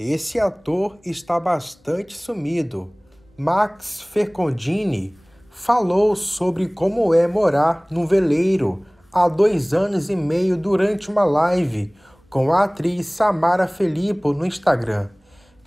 Esse ator está bastante sumido. Max Fercondini falou sobre como é morar num veleiro há dois anos e meio durante uma live com a atriz Samara Filippo no Instagram,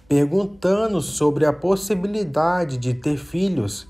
perguntando sobre a possibilidade de ter filhos.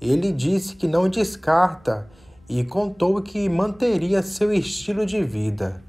Ele disse que não descarta e contou que manteria seu estilo de vida.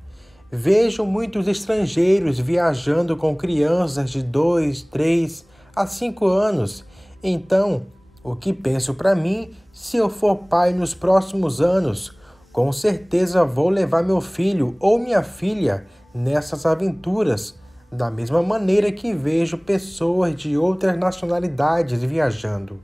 Vejo muitos estrangeiros viajando com crianças de 2, 3 a 5 anos. Então, o que penso para mim, se eu for pai nos próximos anos, com certeza vou levar meu filho ou minha filha nessas aventuras, da mesma maneira que vejo pessoas de outras nacionalidades viajando.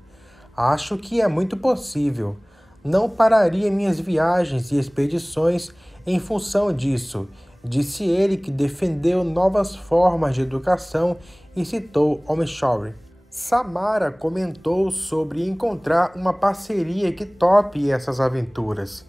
Acho que é muito possível. Não pararia minhas viagens e expedições em função disso Disse ele que defendeu novas formas de educação e citou homeschooling. Samara comentou sobre encontrar uma parceria que tope essas aventuras.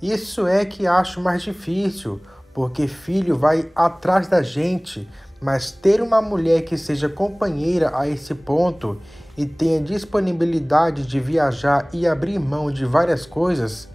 Isso é que acho mais difícil, porque filho vai atrás da gente, mas ter uma mulher que seja companheira a esse ponto e tenha disponibilidade de viajar e abrir mão de várias coisas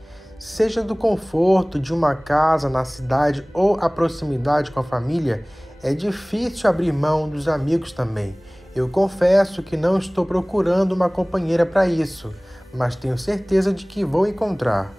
seja do conforto de uma casa na cidade ou a proximidade com a família, é difícil abrir mão dos amigos também. Eu confesso que não estou procurando uma companheira para isso, mas tenho certeza de que vou encontrar.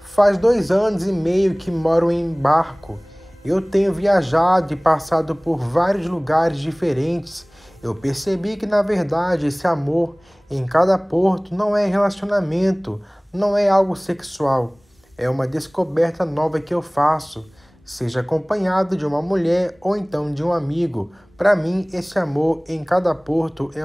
Faz dois anos e meio que moro em barco. Eu tenho viajado e passado por vários lugares diferentes. Eu percebi que, na verdade, esse amor em cada porto não é relacionamento, não é algo sexual é uma descoberta nova que eu faço, seja acompanhado de uma mulher ou então de um amigo. Para mim, esse amor em cada porto é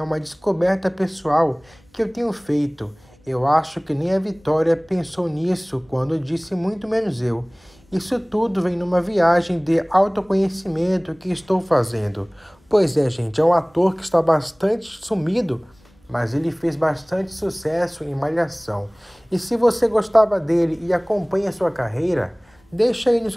uma descoberta pessoal que eu tenho feito. Eu acho que nem a Vitória pensou nisso quando disse muito menos eu. Isso tudo vem numa viagem de autoconhecimento que estou fazendo. Pois é, gente, é um ator que está bastante sumido mas ele fez bastante sucesso em Malhação. E se você gostava dele e acompanha sua carreira, deixa aí nos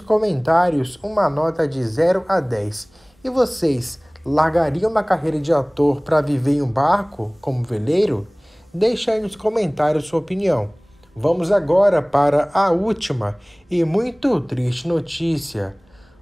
comentários uma nota de 0 a 10. E vocês largariam uma carreira de ator para viver em um barco como veleiro? Deixa aí nos comentários sua opinião. Vamos agora para a última e muito triste notícia.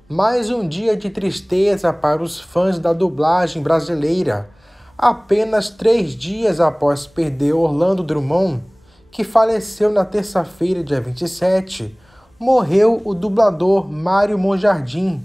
Mais um dia de tristeza para os fãs da dublagem brasileira apenas três dias após perder Orlando Drummond, que faleceu na terça-feira, dia 27, morreu o dublador Mário Monjardim.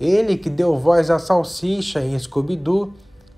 Ele, que deu voz à Salsicha em Scooby-Doo,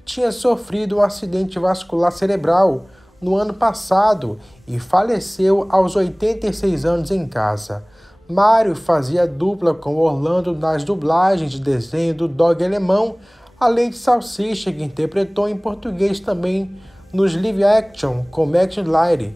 tinha sofrido um acidente vascular cerebral no ano passado e faleceu aos 86 anos em casa. Mário fazia dupla com Orlando nas dublagens de desenho do Dog Alemão além de Salsicha, que interpretou em português também nos live action com Max Light.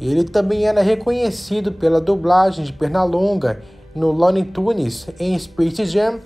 Ele também era reconhecido pela dublagem de Pernalonga no Looney Tunes em Space Jam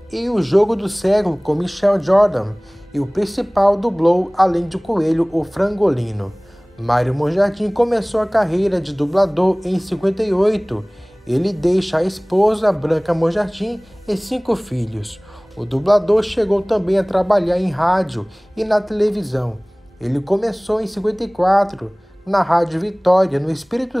e O Jogo do Século com Michelle Jordan, e o principal dublou, além de Coelho, o Frangolino. Mário Monjardim começou a carreira de dublador em 58. Ele deixa a esposa Branca Monjardim e cinco filhos. O dublador chegou também a trabalhar em rádio e na televisão. Ele começou em 54 na Rádio Vitória, no Espírito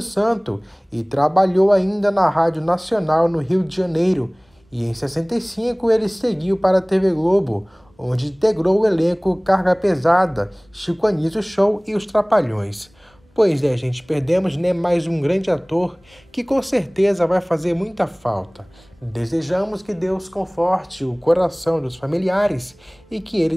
Santo, e trabalhou ainda na Rádio Nacional no Rio de Janeiro. E em 65 ele seguiu para a TV Globo, onde integrou o elenco Carga Pesada, Chico Anísio Show e Os Trapalhões. Pois é, gente, perdemos né, mais um grande ator que com certeza vai fazer muita falta. Desejamos que Deus conforte o coração dos familiares e que ele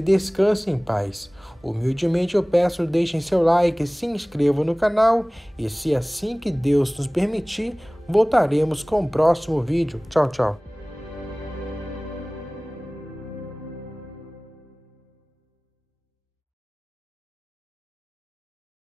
descanse em paz. Humildemente eu peço, deixem seu like, se inscrevam no canal e se assim que Deus nos permitir, voltaremos com o próximo vídeo. Tchau, tchau.